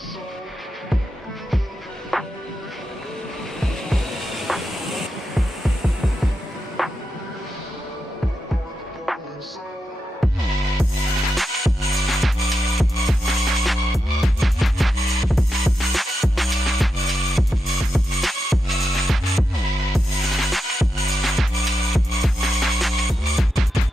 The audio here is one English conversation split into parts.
So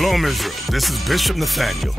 Shalom, Israel. This is Bishop Nathanyel.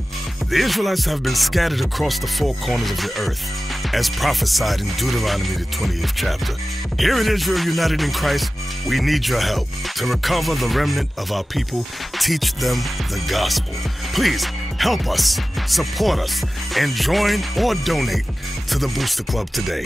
The Israelites have been scattered across the four corners of the earth, as prophesied in Deuteronomy, the 20th chapter. Here in Israel United in Christ, we need your help to recover the remnant of our people, teach them the gospel. Please help us, support us, and join or donate to the Booster Club today.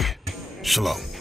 Shalom.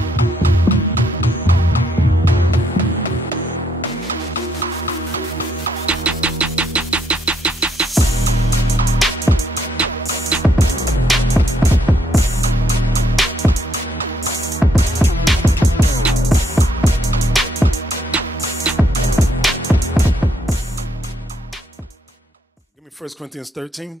Corinthians 13.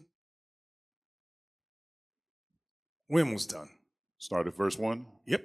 When was done? Start at verse 1. Yep.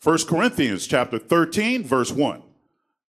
1 Corinthians chapter 13, verse 1.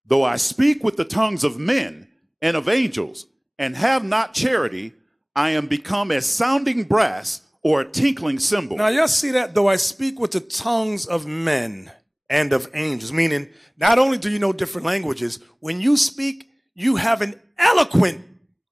Though I speak with the tongues of men and of angels and have not charity, I am become as sounding brass or a tinkling cymbal. Now, y'all see that? Though I speak with the tongues of men and of angels, meaning not only do you know different languages, when you speak, you have an eloquent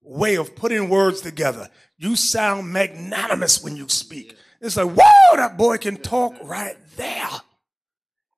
way of putting words together. You sound magnanimous when you speak. It's like, whoa, that boy can talk right there.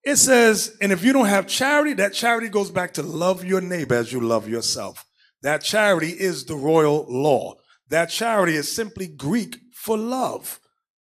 It says, and if you don't have charity, that charity goes back to love your neighbor as you love yourself. That charity is the royal law. That charity is simply Greek for love.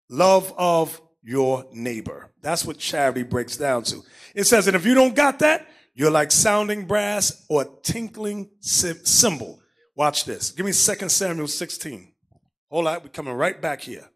Love of your neighbor. That's what charity breaks down to. It says, and if you don't got that, you're like sounding brass or tinkling cy- cymbal. Watch this. Give me 2 Samuel 16. Hold on, we're coming right back here.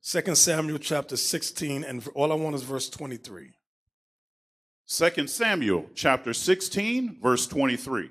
Second Samuel chapter 16, and all I want is verse 23. 2 Samuel chapter 16, verse 23.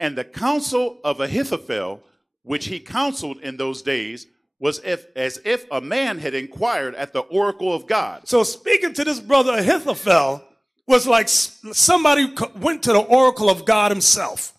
And the counsel of Ahithophel, which he counseled in those days, was if, as if a man had inquired at the oracle of God. So speaking to this brother Ahithophel was like somebody went to the oracle of God himself.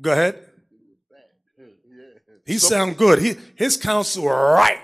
Go ahead. He sound good. He his counsel right.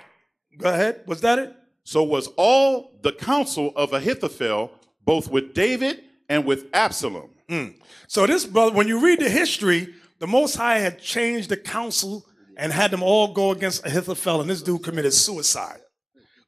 Go ahead. Was that it? So was all the counsel of Ahithophel, both with David and with Absalom. Hmm. So this brother, when you read the history, the Most High had changed the council and had them all go against Ahithophel, and this dude committed suicide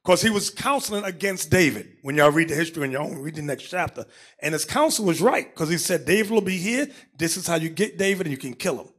because he was counseling against David. When y'all read the history and y'all read the next chapter, and his counsel was right because he said David will be here. This is how you get David, and you can kill him.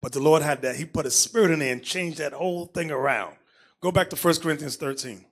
But the Lord had that; He put a spirit in there and changed that whole thing around. Go back to 1 Corinthians 13.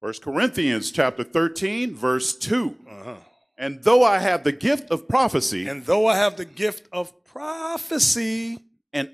First Corinthians chapter 13, verse 2. Uh-huh. And though I have the gift of prophecy And though I have the gift of prophecy,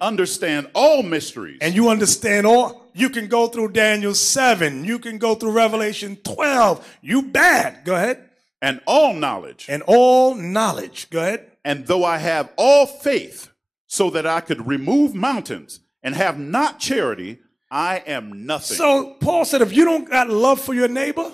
understand all mysteries and you understand all, you can go through Daniel 7, you can go through Revelation 12. You bad. Go ahead. and all knowledge, And all knowledge. Go ahead. and though I have all faith so that I could remove mountains and have not charity, I am nothing. So Paul said, if you don't got love for your neighbor,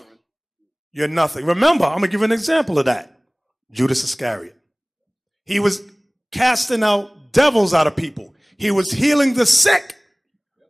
you're nothing. Remember, I'm gonna give you an example of that. Judas Iscariot. He was casting out devils out of people. He was healing the sick,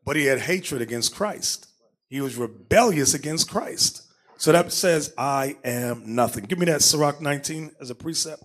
but he had hatred against Christ. He was rebellious against Christ. So that says, I am nothing. Give me that Sirach 19 as a precept.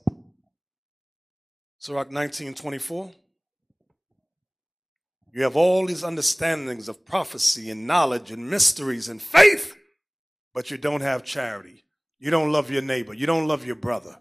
Sirach 19, 24. You have all these understandings of prophecy and knowledge and mysteries and faith, but you don't have charity. You don't love your neighbor. You don't love your brother.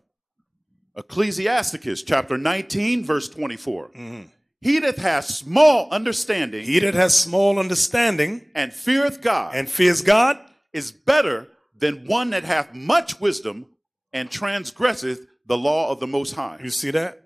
Ecclesiasticus chapter 19, verse 24. Mm-hmm. He that hath small understanding He that has small understanding and feareth God and fears God is better than one that hath much wisdom and transgresseth the law of the Most High. You see that?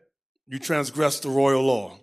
You transgress the royal law.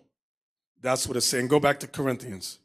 That's what it's saying. Go back to Corinthians.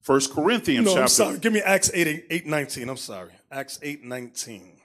First Corinthians No, I'm chapter sorry. Give me Acts 8, 8, 19. I'm sorry. Acts 8, 19.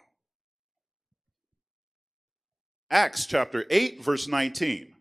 Acts chapter 8 verse 19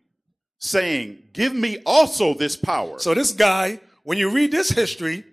saying, "Give me also this power." So this guy, when you read this history,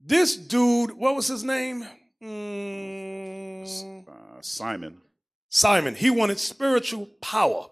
this dude, what was his name? Mm, Uh, Simon Simon. He wanted spiritual power.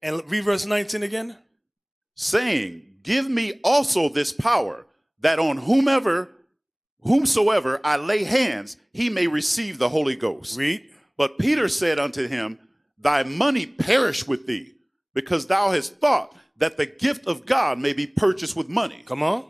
And read verse 19 again. saying, "Give me also this power that on whomever whomsoever I lay hands, he may receive the Holy Ghost." Read. But Peter said unto him, Thy money perish with thee, because thou hast thought that the gift of God may be purchased with money. Come on.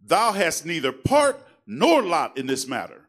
Thou hast neither part nor lot in this matter,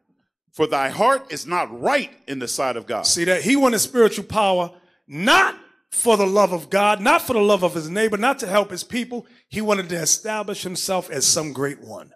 for thy heart is not right in the sight of God. See that? He wanted spiritual power, not for the love of God, not for the love of his neighbor, not to help his people. He wanted to establish himself as some great one.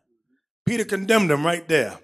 Peter condemned him right there.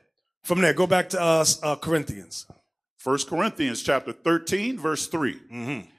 From there, go back to us, uh, Corinthians. 1 Corinthians chapter 13, verse 3.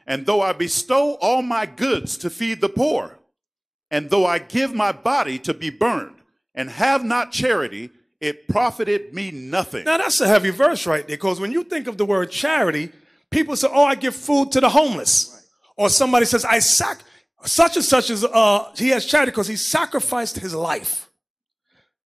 And though I bestow all my goods to feed the poor, and though I give my body to be burned, and have not charity, it profited me nothing. Now that's a heavy verse right there, because when you think of the word charity, people say, "Oh, I give food to the homeless," or somebody says, "I sac such and such as uh, he has charity because he sacrificed his life."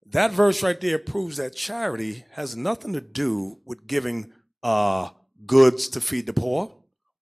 That verse right there proves that charity has nothing to do with giving uh, goods to feed the poor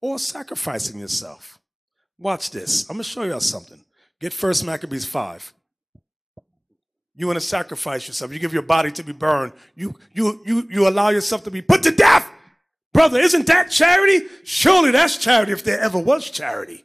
or sacrificing yourself. Watch this. I'm gonna show y'all something. Get First Maccabees five. You want to sacrifice yourself. You give your body to be burned. You, you, you, you allow yourself to be put to death. Brother, isn't that charity? Surely that's charity if there ever was charity.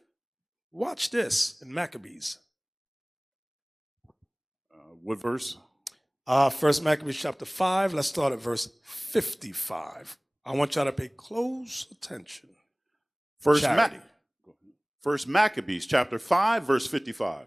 Watch this in Maccabees. Uh, what verse? Uh, First Maccabees chapter 5. Let's start at verse 55. I want y'all to pay close attention. First, Ma- First Maccabees chapter 5, verse 55.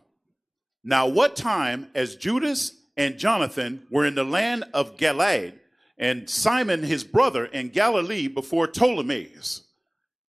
Now, what time as Judas and Jonathan were in the land of Galilee, and Simon his brother in Galilee before Ptolemais,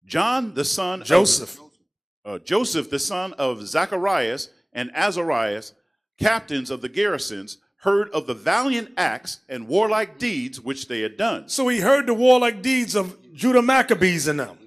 John the son Joseph. of uh, Joseph the son of Zacharias and Azarias, captains of the garrisons, heard of the valiant acts and warlike deeds which they had done. So he heard the warlike deeds of Judah Maccabees in them.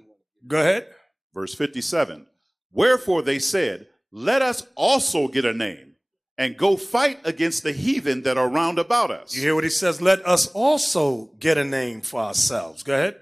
Go ahead. Verse 57 Wherefore they said, Let us also get a name and go fight against the heathen that are round about us. You hear what he says? Let us also get a name for ourselves. Go ahead.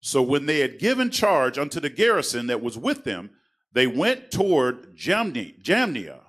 So when they had given charge unto the garrison that was with them, they went toward Jamni, Jamnia.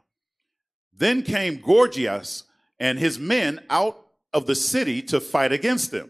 Then came Gorgias and his men out of the city to fight against them.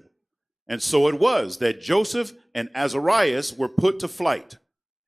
And so it was that Joseph and Azarias were put to flight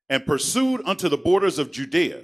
and pursued unto the borders of Judea.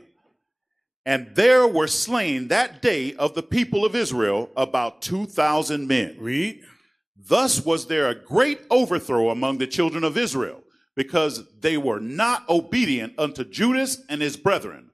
And there were slain that day of the people of Israel about 2,000 men. Read. Thus was there a great overthrow among the children of Israel, because they were not obedient unto Judas and his brethren,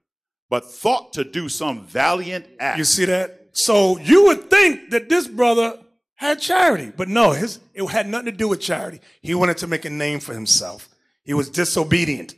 but thought to do some valiant act. You see that? So you would think that this brother had charity, but no, his it had nothing to do with charity. He wanted to make a name for himself. He was disobedient.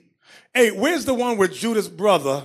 Hey, where's the one where Judas' brother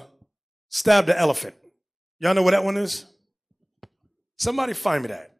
stabbed the elephant? Y'all know where that one is? Somebody find me that.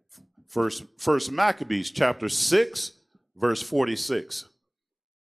First, First Maccabees chapter six, verse forty-six.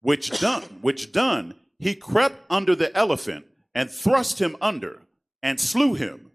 Which done, which done, he crept under the elephant and thrust him under and slew him.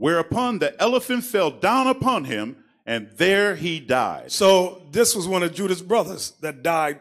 Whereupon the elephant fell down upon him, and there he died. So this was one of Judas' brothers that died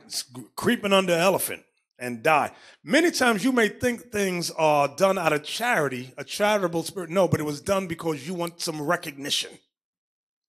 creeping under an elephant and died. Many times you may think things are done out of charity, a charitable spirit. No, but it was done because you want some recognition.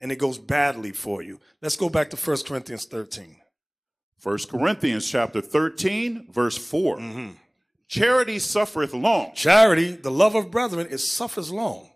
And it goes badly for you. Let's go back to 1 Corinthians 13. First Corinthians chapter 13, verse 4. Mm-hmm. Charity suffereth long Charity, the love of brethren, it suffers long.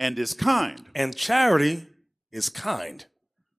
And is kind. And charity is kind.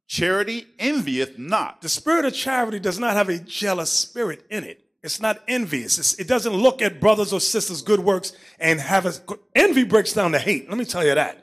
Charity envieth not, The spirit of charity does not have a jealous spirit in it. It's not envious. It's- it doesn't look at brothers or sisters' good works and have a envy breaks down to hate. Let me tell you that.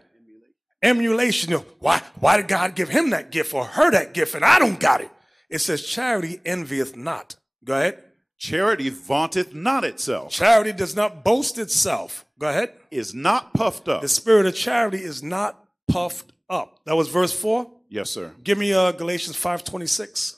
emulation. You know, why, why did God give him that gift or her that gift and I don't got it? It says charity envieth not. Go ahead. Charity vaunteth not itself, Charity does not boast itself. Go ahead. is not puffed up. The spirit of charity is not puffed up. That was verse 4. Yes, sir. Give me uh, Galatians 5.26.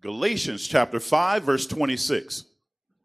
Galatians chapter 5, verse 26.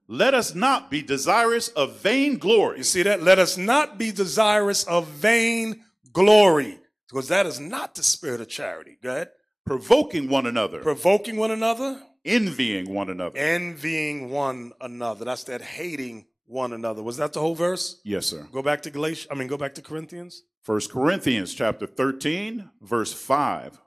Let us not be desirous of vain glory, You see that? Let us not be desirous of vain glory, because that is not the spirit of charity. Go ahead. provoking one another, Provoking one another, envying one another. envying one another. That's that hating one another. Was that the whole verse? Yes, sir. Go back to Galatians. I mean, go back to Corinthians. First Corinthians chapter 13, verse 5.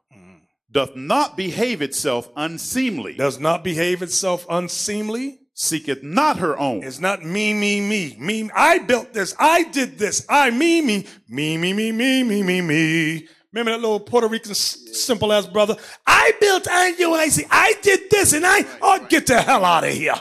Mm. Doth not behave itself unseemly, Does not behave itself unseemly. seeketh not her own, It's not me, me, me, me. I built this. I did this. I, me, me, me, me, me, me, me, me, me. Remember that little Puerto Rican simple ass brother? I built IUIC. I see I did this and I, oh, get the hell out of here.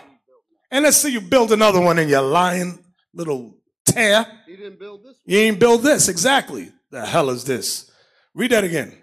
And let's see you build another one in your lying little tear. He didn't build this. You ain't build this. Exactly. The hell is this? Read that again.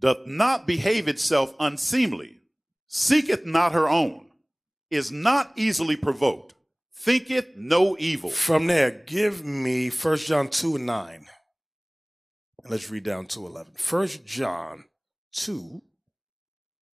doth not behave itself unseemly, seeketh not her own, is not easily provoked, thinketh no evil. From there, give me 1 John 2 and 9. And let's read down to 11. 1 John 2,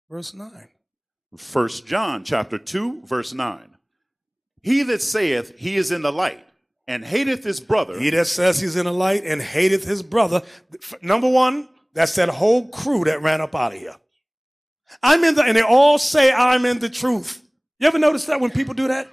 verse 9. First John chapter 2, verse 9. He that saith he is in the light and hateth his brother He that says he's in the light and hateth his brother. Number one, that's that whole crew that ran up out of here. I'm in the, and they all say I'm in the truth. You ever notice that when people do that?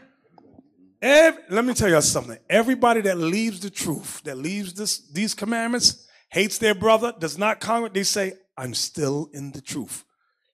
Ev- let me tell you something. Everybody that leaves the truth, that leaves this, these commandments, hates their brother, does not congregate, they say, I'm still in the truth.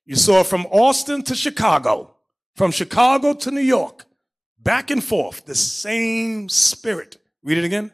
You saw it from Austin to Chicago, from Chicago to New York, back and forth, the same spirit. Read it again.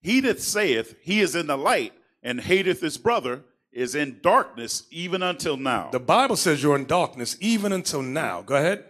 He that saith he is in the light and hateth his brother is in darkness even until now. The Bible says you're in darkness even until now. Go ahead.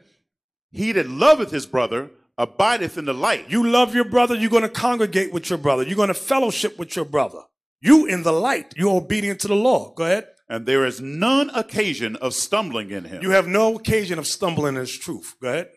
he that loveth his brother abideth in the light, You love your brother, you're going to congregate with your brother, you're going to fellowship with your brother. You in the light, you're obedient to the law. Go ahead. and there is none occasion of stumbling in him. You have no occasion of stumbling in his truth. Go ahead.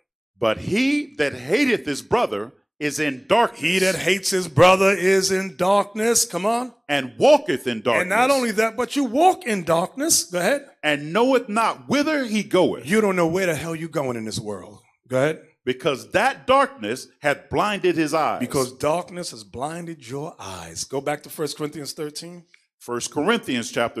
but he that hateth his brother is in darkness He that hates his brother is in darkness. Come on. and walketh in darkness And not only that, but you walk in darkness. Go ahead. and knoweth not whither he goeth, You don't know where the hell you're going in this world. Go ahead. Because that darkness had blinded his eyes. Because darkness has blinded your eyes. Go back to 1 Corinthians 13. 1 Corinthians chapter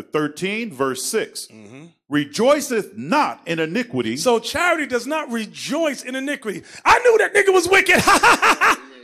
13, verse 6. Mm-hmm. Rejoiceth not in iniquity, So charity does not rejoice in iniquity. I knew that nigga was wicked.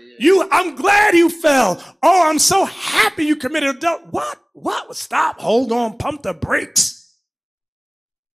you, I'm glad you fell. Oh, I'm so happy you committed adult. What? What? Stop. Hold on. Pump the brakes.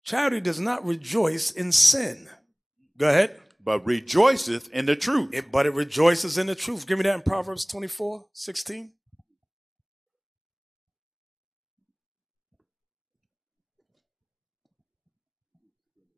Charity does not rejoice in sin. Go ahead. But rejoiceth in the truth. It, but it rejoices in the truth. Give me that in Proverbs 24, 16.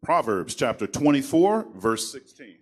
Proverbs chapter 24, verse 16.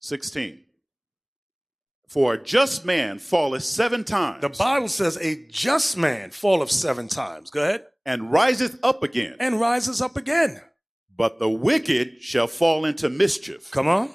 16. For a just man falleth seven times The Bible says a just man falleth seven times. Go ahead. and riseth up again, And rises up again. But the wicked shall fall into mischief. Come on.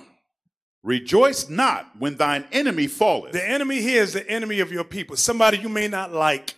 Rejoice not when thine enemy falleth, The enemy here is the enemy of your people, somebody you may not like.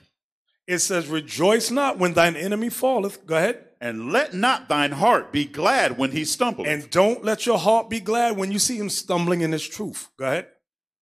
It says, Rejoice not when thine enemy falleth. Go ahead. and let not thine heart be glad when he stumbleth, And don't let your heart be glad when you see him stumbling in his truth. Go ahead.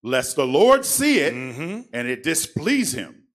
lest the Lord see it Mm-hmm. and it displease him,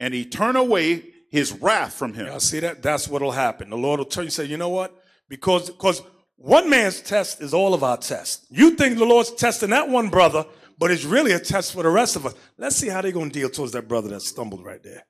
and he turn away his wrath from him. Y'all see that? That's what'll happen. The Lord will tell you, say, you know what? Because because one man's test is all of our tests. You think the Lord's testing that one brother, but it's really a test for the rest of us. Let's see how they're gonna deal towards that brother that stumbled right there.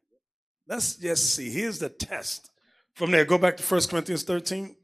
Let's just see. Here's the test. From there, go back to 1 Corinthians 13.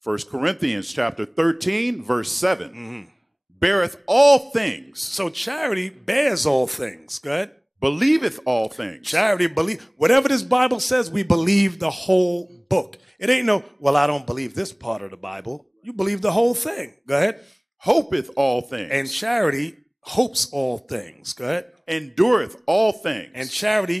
1 Corinthians chapter 13, verse 7. Mm-hmm. Beareth all things, So charity bears all things. Go ahead. believeth all things, Charity believe whatever this Bible says, we believe the whole book. It ain't no, well, I don't believe this part of the Bible. You believe the whole thing. Go ahead. hopeth all things, And charity hopes all things. Go ahead. endureth all things. And charity,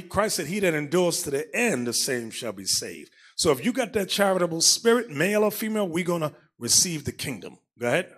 Christ said, He that endures to the end, the same shall be saved. So if you got that charitable spirit, male or female, we're going to receive the kingdom. Go ahead.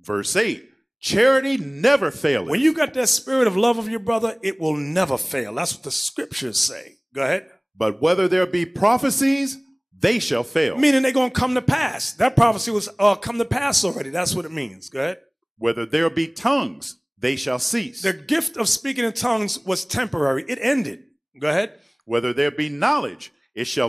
Verse 8 Charity never faileth. When you got that spirit of love of your brother, it will never fail. That's what the scriptures say. Go ahead. but whether there be prophecies, they shall fail. Meaning they're going to come to pass. That prophecy was uh, come to pass already. That's what it means. Go ahead. Whether there be tongues, they shall cease. The gift of speaking in tongues was temporary. It ended. Go ahead. Whether there be knowledge, it shall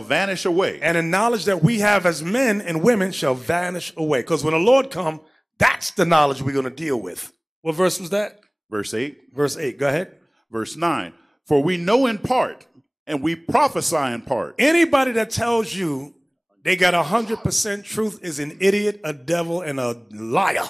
vanish away. And the knowledge that we have as men and women shall vanish away. Because when the Lord come, that's the knowledge we're going to deal with. What verse was that? Verse 8, Verse 8. Go ahead. verse 9 For we know in part, and we prophesy in part. Anybody that tells you they got 100% truth is an idiot, a devil, and a liar.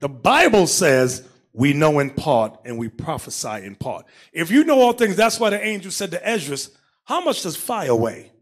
The Bible says we know in part and we prophesy in part. If you know all things, that's why the angel said to Esdras, How much does fire weigh?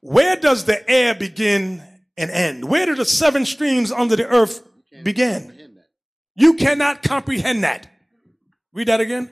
Where does the air begin and end? Where do the seven streams under the earth begin? You cannot comprehend that. Read that again.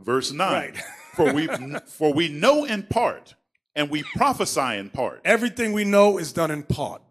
Verse 9 Right. for, we, for we know in part, and we prophesy in part. Everything we know is done in part.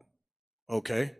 Okay.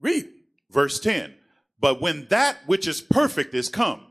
Read. Verse 10 But when that which is perfect is come,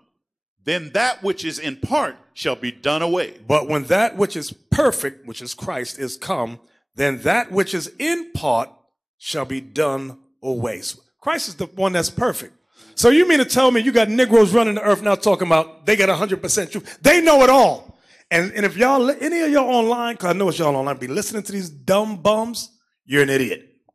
then that which is in part shall be done away. But when that which is perfect, which is Christ, is come, then that which is in part shall be done away. So Christ is the one that's perfect. So you mean to tell me you got Negroes running the earth now talking about they got 100% truth? They know it all. And, and if y'all, any of y'all online, because I know it's y'all online, be listening to these dumb bums, you're an idiot.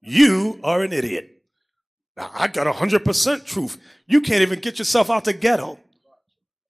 You are an idiot. Now, I got 100% truth. You can't even get yourself out the ghetto.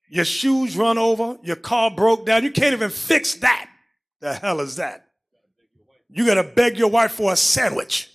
Your shoes run over, your car broke down. You can't even fix that. The hell is that? You got to beg your wife for a sandwich.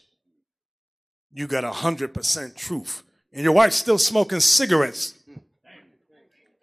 You got 100% truth. And your wife's still smoking cigarettes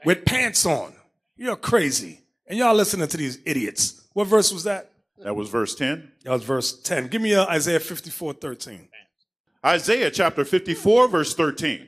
with pants on. You're crazy. And y'all listening to these idiots. What verse was that? That was verse 10. That was verse 10. Give me Isaiah 54 13. Isaiah chapter 54, verse 13.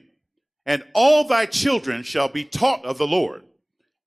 And all thy children shall be taught of the Lord,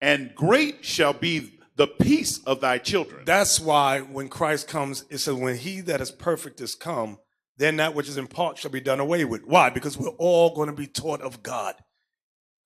and great shall be the peace of thy children. That's why when Christ comes, it says, when he that is perfect is come, then that which is in part shall be done away with. Why? Because we're all going to be taught of God.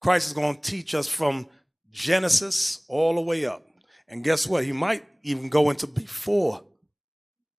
Christ is going to teach us from Genesis all the way up. And guess what? He might even go into before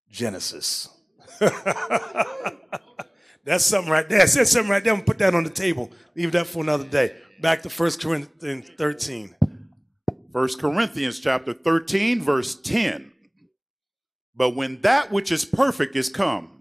Genesis. That's something right there. I said something right there. I'm put that on the table. Leave that for another day. Back to 1 Corinthians 13. 1 Corinthians chapter 13, verse 10. But when that which is perfect is come,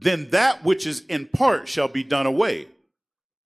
then that which is in part shall be done away.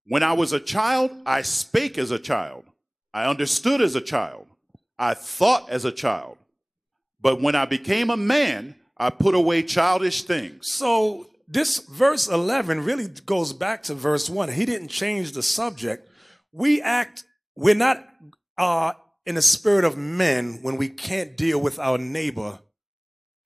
When I was a child, I spake as a child. I understood as a child. I thought as a child. But when I became a man, I put away childish things. So this verse 11 really goes back to verse 1. He didn't change the subject. We act, we're not uh, in the spirit of men when we can't deal with our neighbor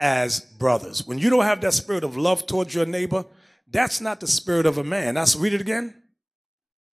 as brothers. When you don't have that spirit of love towards your neighbor, that's not the spirit of a man. That's read it again.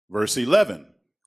Verse 11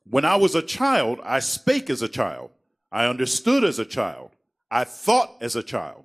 When I was a child, I spake as a child. I understood as a child. I thought as a child.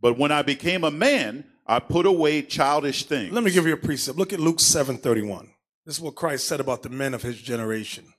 But when I became a man, I put away childish things. Let me give you a precept. Look at Luke 7:31. This is what Christ said about the men of his generation.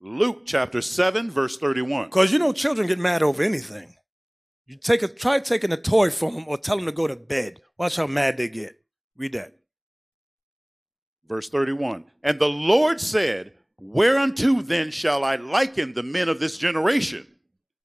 Luke chapter 7, verse 31. Because you know children get mad over anything. You take a try taking a toy from them or tell them to go to bed. Watch how mad they get. Read that. Verse 31. And the Lord said, Whereunto then shall I liken the men of this generation?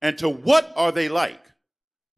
And to what are they like?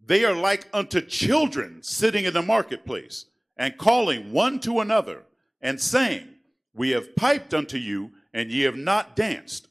They are like unto children sitting in the marketplace and calling one to another and saying, We have piped unto you, and ye have not danced.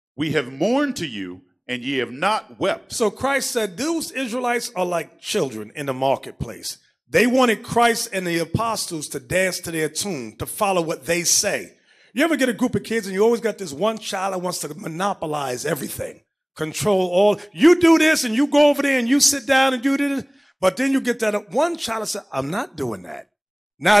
We have mourned to you, and ye have not wept. So Christ said those Israelites are like children in the marketplace. They wanted Christ and the apostles to dance to their tune, to follow what they say. You ever get a group of kids and you always got this one child that wants to monopolize everything, control all. You do this and you go over there and you sit down and do this. But then you get that one child that says, I'm not doing that. Now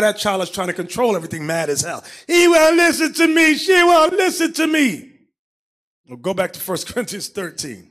that child is trying to control everything mad as hell. He won't listen to me. She won't listen to me. We'll go back to 1 Corinthians 13.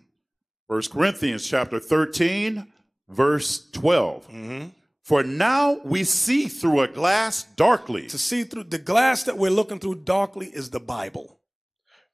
1 Corinthians chapter 13, verse 12. Mm-hmm. For now we see through a glass darkly. To see through the glass that we're looking through darkly is the Bible.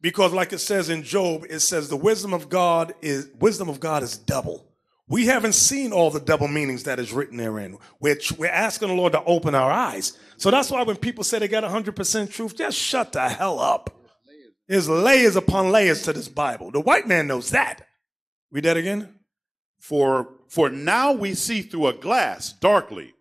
Because like it says in Job, it says the wisdom of God is wisdom of God is double. We haven't seen all the double meanings that is written therein. We're, we're asking the Lord to open our eyes. So that's why when people say they got 100% truth, just shut the hell up. There's layers upon layers to this Bible. The white man knows that. Read that again. For for now we see through a glass darkly,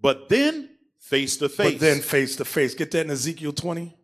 but then face to face. But then face to face. Get that in Ezekiel 20.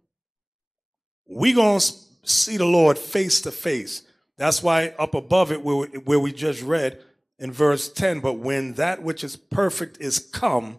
we going to see the Lord face to face. That's why up above it, where, where we just read in verse 10, but when that which is perfect is come,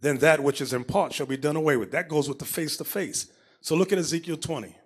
then that which is in part shall be done away with. That goes with the face to face. So look at Ezekiel 20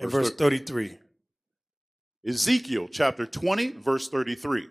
Verse 33. Ezekiel chapter 20, verse 33.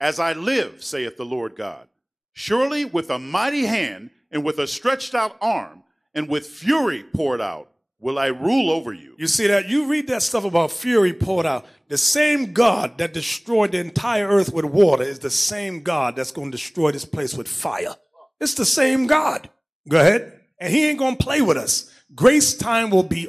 As I live, saith the Lord God, surely with a mighty hand and with a stretched out arm and with fury poured out will I rule over you. You see that? You read that stuff about fury poured out. The same God that destroyed the entire earth with water is the same God that's going to destroy this place with fire. It's the same God. Go ahead. And he ain't going to play with us. Grace time will be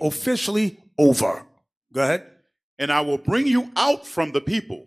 officially over. Go ahead. And I will bring you out from the people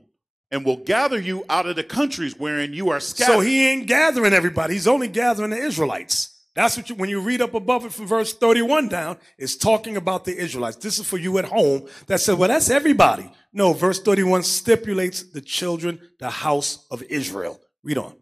and will gather you out of the countries wherein you are scattered. So he ain't gathering everybody. He's only gathering the Israelites. That's what you, when you read up above it from verse 31 down, it's talking about the Israelites. This is for you at home that said, well, that's everybody. No, verse 31 stipulates the children, the house of Israel. Read on.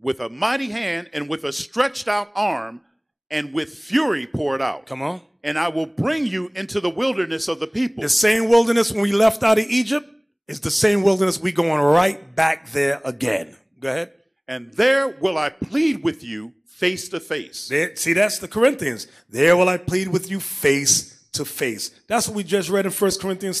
with a mighty hand and with a stretched out arm and with fury poured out. Come on. And I will bring you into the wilderness of the people. The same wilderness when we left out of Egypt is the same wilderness we going right back there again. Go ahead. And there will I plead with you face to face. There, see, that's the Corinthians. There will I plead with you face to face. That's what we just read in 1 Corinthians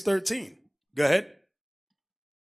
13. Go ahead.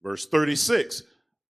Verse 36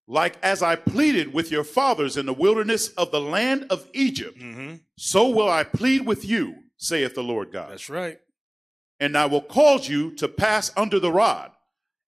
Like as I pleaded with your fathers in the wilderness of the land of Egypt, mm-hmm. so will I plead with you, saith the Lord God. That's right. And I will cause you to pass under the rod,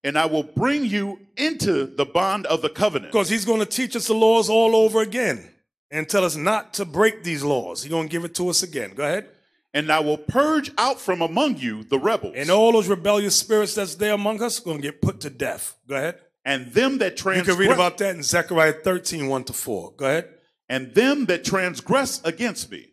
and I will bring you into the bond of the covenant. Because he's going to teach us the laws all over again and tell us not to break these laws. He's going to give it to us again. Go ahead. And I will purge out from among you the rebels, And all those rebellious spirits that's there among us are going to get put to death. Go ahead. And them that transgress. You can read about that in Zechariah 13, 1 to 4. Go ahead. and them that transgress against me.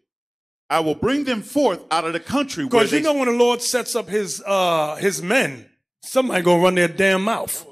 I will bring them forth out of the country where Because you know when the Lord sets up his uh his men, somebody gonna run their damn mouth.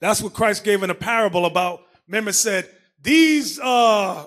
That's what Christ gave in a parable about. Remember, said these uh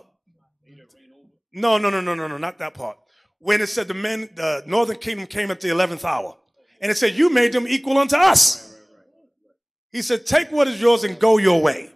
no no no no no no not that part. When it said the men, the northern kingdom came at the eleventh hour, and it said you made them equal unto us. He said, take what is yours and go your way.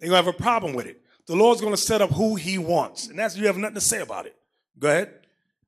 You're gonna have a problem with it. The Lord's gonna set up who He wants, and that's you have nothing to say about it. Go ahead.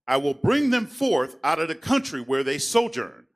I will bring them forth out of the country where they sojourn,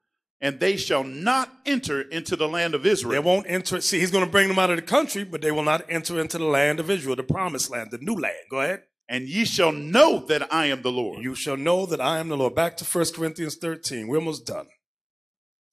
and they shall not enter into the land of Israel. They won't enter. See, he's going to bring them out of the country, but they will not enter into the land of Israel, the promised land, the new land. Go ahead. And ye shall know that I am the Lord. You shall know that I am the Lord. Back to 1 Corinthians 13. We're almost done.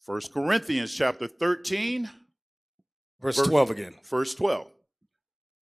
First Corinthians chapter 13, Verse Verse- 12 again. verse 12.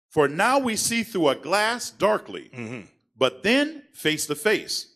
For now we see through a glass darkly, Mm-hmm. but then face to face.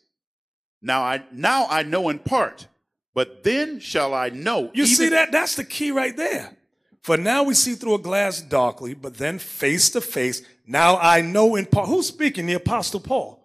Now I now I know in part, but then shall I know. You see that? That's the key right there. For now we see through a glass darkly, but then face to face. Now I know in part. Who's speaking? The Apostle Paul.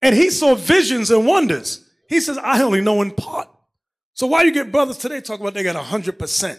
And he saw visions and wonders. He says, I only know in part. So why you get brothers today talking about they got 100%?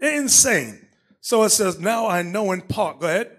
They're insane. So it says, now I know in part. Go ahead.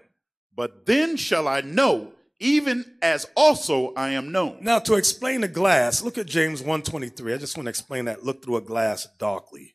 But then shall I know, even as also I am known. Now to explain the glass, look at James 123. I just want to explain that. Look through a glass darkly.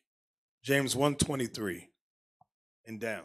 James 123 and down.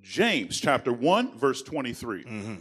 James chapter 1, verse 23. Mm-hmm.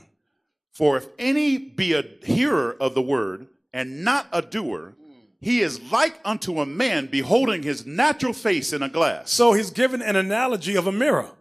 For if any be a hearer of the word and not a doer, he is like unto a man beholding his natural face in a glass. So he's given an analogy of a mirror.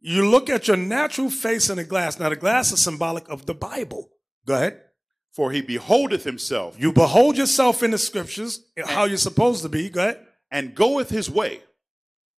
You look at your natural face in a glass. Now, the glass is symbolic of the Bible. Go ahead. For he beholdeth himself You behold yourself in the scriptures, how you're supposed to be. Go ahead. and goeth his way,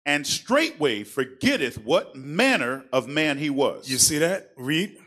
and straightway forgetteth what manner of man he was. You see that? Read.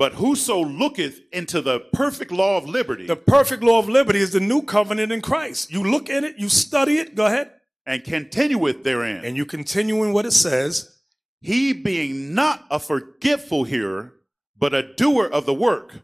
But whoso looketh into the perfect law of liberty The perfect law of liberty is the new covenant in Christ. You look in it, you study it. Go ahead. and continueth therein, And you continue in what it says. he being not a forgetful hearer, but a doer of the work,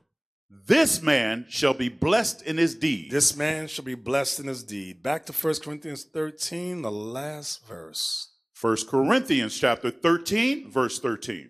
this man shall be blessed in his deed. This man shall be blessed in his deed. Back to 1 Corinthians 13, the last verse. 1 Corinthians chapter 13, verse 13.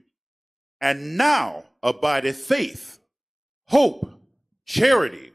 And now abideth faith, hope, charity,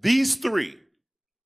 these three.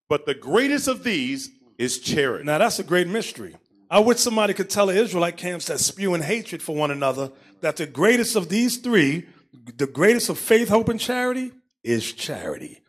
But the greatest of these is charity. Now that's a great mystery. I wish somebody could tell the Israelite camps that spewing hatred for one another that the greatest of these three, the greatest of faith, hope, and charity, is charity.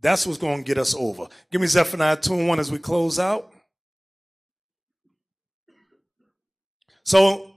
That's what's going to get us over. Give me Zephaniah 2 and 1 as we close out. So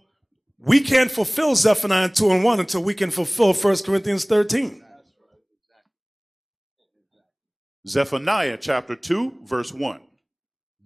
we can't fulfill Zephaniah 2 and 1 until we can fulfill 1 Corinthians 13. Zephaniah chapter 2, verse 1.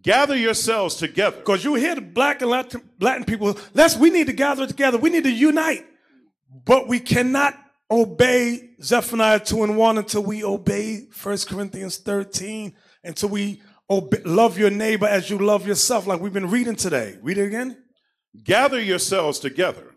Gather yourselves together. Because you hear the black and Latin, Latin people, let's, we need to gather together. We need to unite. But we cannot obey Zephaniah 2 and 1 until we obey 1 Corinthians 13, until we obey, love your neighbor as you love yourself, like we've been reading today. Read it again. Gather yourselves together.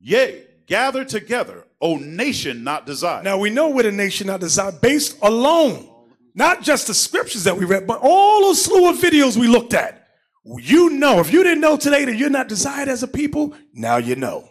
Yea, gather together, O nation not desired. Now we know we're the nation not desired based alone, not just the scriptures that we read, but all those slew of videos we looked at. You know, if you didn't know today that you're not desired as a people, now you know.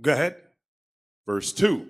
Go ahead. Verse 2.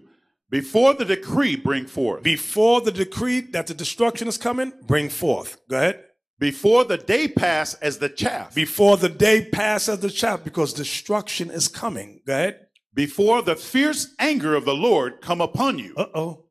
Before the decree bring forth, Before the decree that the destruction is coming, bring forth. Go ahead. Before the day pass as the chaff, Before the day pass as the chaff, because destruction is coming. Go ahead. before the fierce anger of the Lord come upon you, Uh oh.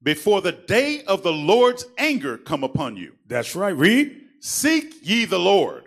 before the day of the Lord's anger come upon you. That's right. Read. Seek ye the Lord,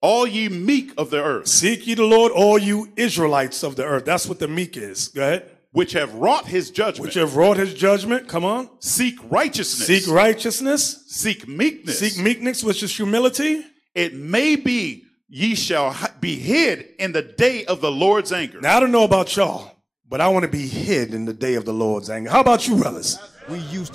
all ye meek of the earth, Seek ye the Lord, all you Israelites of the earth. That's what the meek is. Go ahead. Which have wrought his judgment. Which have wrought his judgment. Come on. Seek righteousness. Seek righteousness. Seek meekness. Seek meekness, which is humility. It may be ye shall be hid in the day of the Lord's anger. Now, I don't know about y'all, but I want to be hid in the day of the Lord's anger. How about you, brothers? We used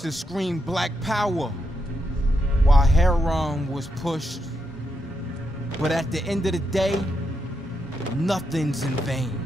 to scream black power while Heron was pushed. But at the end of the day, nothing's in vain.